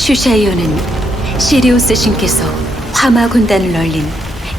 슈샤이어는 시리우스 신께서 화마 군단을 널린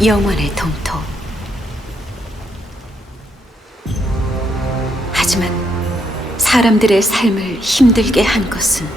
영원의 동토. 하지만 사람들의 삶을 힘들게 한 것은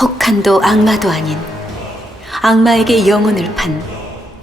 혹한도 악마도 아닌 악마에게 영혼을 판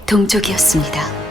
동족이었습니다.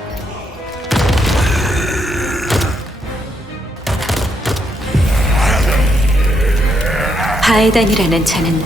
바에단이라는 자는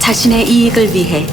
자신의 이익을 위해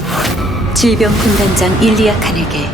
질병 군단장 일리아칸에게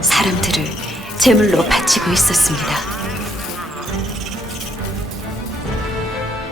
사람들을 제물로 바치고 있었습니다.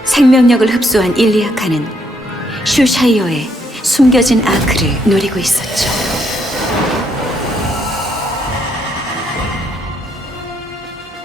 생명력을 흡수한 일리아칸은 슈샤이어의 숨겨진 아크를 노리고 있었죠.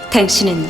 당신은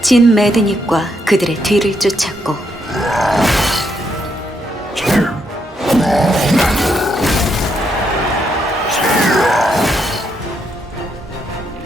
진 매드닉과 그들의 뒤를 쫓았고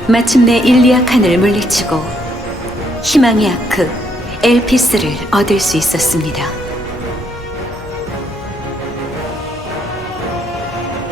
마침내 일리아칸을 물리치고 희망의 아크 엘피스를 얻을 수 있었습니다.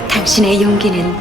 당신의 용기는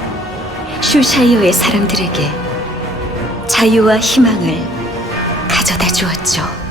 슈샤이어의 사람들에게 자유와 희망을 가져다 주었죠.